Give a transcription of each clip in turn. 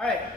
All right,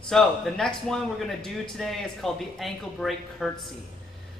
so the next one we're gonna do today is called the ankle break curtsy.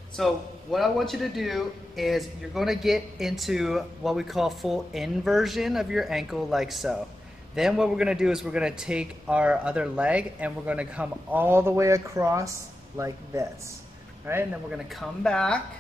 So what I want you to do is you're gonna get into what we call full inversion of your ankle like so. Then what we're gonna do is we're gonna take our other leg and we're gonna come all the way across like this. All right, and then we're gonna come back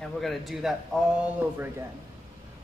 and we're gonna do that all over again.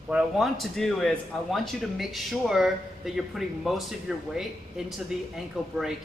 What I want to do is I want you to make sure that you're putting most of your weight into the ankle break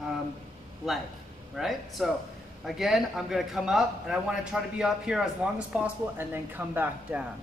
um, leg, right? So again, I'm going to come up and I want to try to be up here as long as possible and then come back down.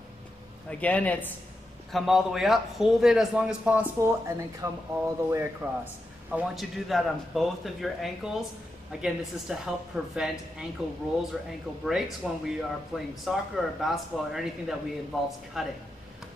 Again, it's come all the way up, hold it as long as possible, and then come all the way across. I want you to do that on both of your ankles. Again, this is to help prevent ankle rolls or ankle breaks when we are playing soccer or basketball or anything that we involves cutting.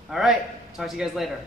All right, talk to you guys later.